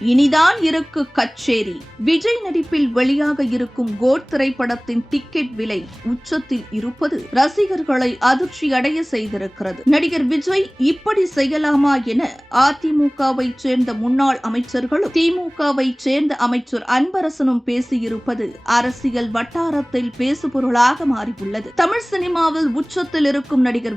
இனிதான் இருக்கு கச்சேரி. விஜய் நடிப்பில் வெளியாக இருக்கும் கோட் திரைப்படத்தின் டிக்கெட் விலை உச்சத்தில் இருப்பது ரசிகர்களை அதிர்ச்சி அடைய செய்திருக்கிறது. நடிகர் விஜய் இப்படி செய்யலாமா என அதிமுகவை சேர்ந்த முன்னாள் அமைச்சர்களும் திமுகவை சேர்ந்த அமைச்சர் அன்பரசனும் பேசியிருப்பது அரசியல் வட்டாரத்தில் பேசுபொருளாக மாறியுள்ளது. தமிழ் சினிமாவில் உச்சத்தில் இருக்கும் நடிகர்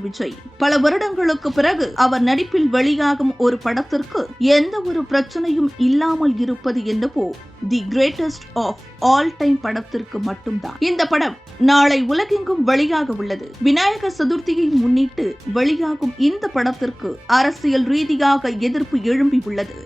விஜய் பல வருடங்களுக்கு பிறகு அவர் நடிப்பில் வெளியாகும் ஒரு படத்திற்கு எந்த ஒரு பிரச்சனையும் இல்லாமல் இருப்பது என்னவோ the greatest of all time படத்திற்கு மட்டும்தான். இந்த படம் நாளை உலகெங்கும் வெளியாக உள்ளது. விநாயகர் சதுர்த்தியை முன்னிட்டு வெளியாகும் இந்த படத்திற்கு அரசியல் ரீதியாக எதிர்ப்பு எழும்பி உள்ளது.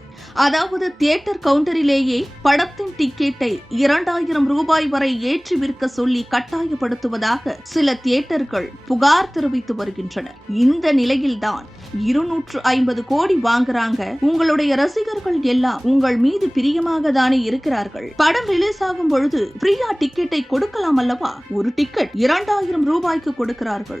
அதாவது தியேட்டர் கவுண்டரிலேயே படத்தின் டிக்கெட்டை இரண்டாயிரம் ரூபாய் வரை ஏற்றி விற்க சொல்லி கட்டாயப்படுத்துவதாக சில தியேட்டர்கள் புகார் தெரிவித்து வருகின்றனர் இந்த நிலையில்தான் இருநூற்று ஐம்பது கோடி வாங்குறாங்க. உங்களுடைய ரசிகர்கள் எல்லாம் உங்கள் மீது பிரியமாக தானே இருக்கிறார்கள். படம் ரிலீஸ் ஆகும் பொழுது ஃப்ரீயா டிக்கெட்டை கொடுக்கலாம் அல்லவா? ஒரு டிக்கெட் இரண்டாயிரம் ரூபாய்க்கு கொடுக்கிறார்கள்.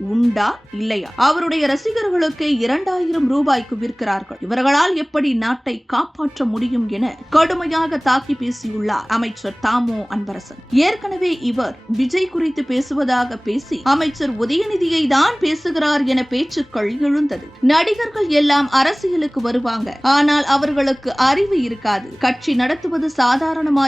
உண்டா? இல்லையா? அவருடைய ரசிகர்களுக்கு இரண்டாயிரம் ரூபாய்க்கு விற்கிறார்கள். இவர்களால் எப்படி நாட்டை காப்பாற்ற முடியும் என கடுமையாக தாக்கி பேசியுள்ளார் அமைச்சர் தாமோ அன்பரசன். ஏற்கனவே இவர் விஜய் குறித்து பேசுவதாக பேசி அமைச்சர் உதயநிதியை தான் பேசுகிறார் என பேச்சுக்கள் எழுந்தது. நடிகர்கள் எல்லாம் அரசியலுக்கு வருவாங்க. ஆனால் அவர்களுக்கு அறிவு இருக்காது. கட்சி நடத்துவது சாதாரணமா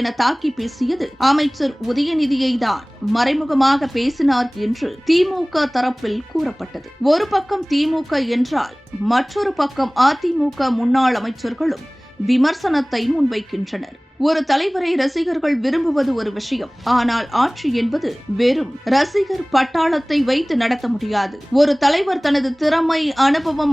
என தாக்கி பேசியது அமைச்சர் உதயநிதியை தான். மறைமுகமாக பேசினார் என்று திமுக தரப்பில் கூறப்பட்டது. ஒரு பக்கம் திமுக என்றால் மற்றொரு பக்கம் அதிமுக முன்னாள் அமைச்சர்களும் விமர்சனத்தை முன்வைக்கின்றனர். ஒரு தலைவரை ரசிகர்கள் விரும்புவது ஒரு விஷயம். ஆனால் ஆட்சி என்பது வெறும் ரசிகர் பட்டாளத்தை வைத்து நடத்த முடியாது. ஒரு தலைவர் தனது திறமை அனுபவம்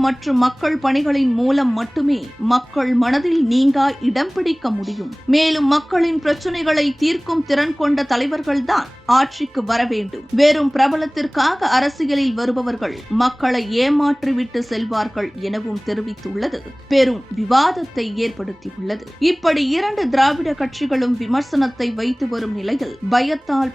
மற்றும் மக்கள் பணிகளின் மூலம் மட்டுமே மக்கள் மனதில் நீங்கா இடம் பிடிக்க முடியும். மேலும் மக்களின் பிரச்சனைகளை தீர்க்கும் திறன் கொண்ட தலைவர்கள்தான் ஆட்சிக்கு வர வேண்டும். வெறும் பிரபலத்திற்காக அரசியலில் வருபவர்கள் மக்களை ஏமாற்றிவிட்டு செல்வார்கள் எனவும் தெரிவித்துள்ளது. பெரும் விவாதத்தை ஏற்படுத்தியுள்ளது. இப்படி இரண்டு திராவிட கட்சிகளும் விமர்சனத்தை வைத்து வரும் நிலையில் பயத்தால்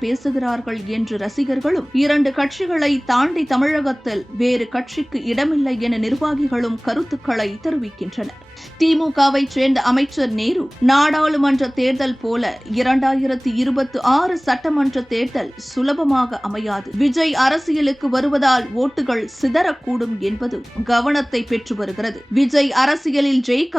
பேசுகிறார்கள் என்று ரசிகர்களும் இரண்டு கட்சிகளை தாண்டி தமிழகத்தில் வேறு கட்சிக்கு இடமில்லை என நிர்வாகிகளும் கருத்துக்களை தெரிவிக்கின்றனர். திமுகவை சேர்ந்த அமைச்சர் நேரு நாடாளுமன்ற தேர்தல் போல இரண்டாயிரத்தி இருபத்தி ஆறு சட்டமன்ற தேர்தல் சுலபமாக அமையாது. விஜய் அரசியலுக்கு வருவதால் ஓட்டுகள் சிதறக்கூடும் என்பது கவனத்தை பெற்று வருகிறது. விஜய் அரசியலில் ஜெயிக்க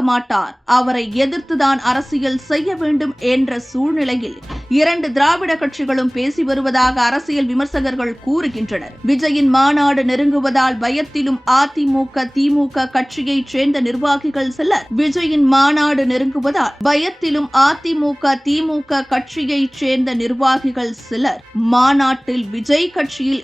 மாட்டார். அவரை எதிர்த்துதான் அரசியல் செய்ய வேண்டும் என்ற சூழ்நிலையில் இரண்டு திராவிட கட்சிகளும் பேசி வருவதாக அரசியல் விமர்சகர்கள் கூறுகின்றனர். விஜயின் மாநாடு நெருங்குவதால் பயத்திலும் அதிமுக திமுக கட்சியைச் சேர்ந்த நிர்வாகிகள் சிலர் விஜயின் மாநாடு நெருங்குவதால் பயத்திலும் அதிமுக திமுக கட்சியைச் சேர்ந்த நிர்வாகிகள் சிலர் மாநாட்டில் விஜய் கட்சியில்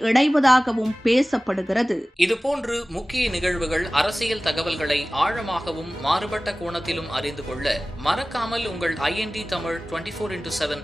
இணைவதாகவும் பேசப்படுகிறது. இதுபோன்று முக்கிய நிகழ்வுகள் அரசியல் தகவல்களை ஆழமாகவும் மாறுபட்ட கோணத்திலும் அறிந்து கொள்ள மறக்காமல் உங்கள் IND Tamil twenty four into seven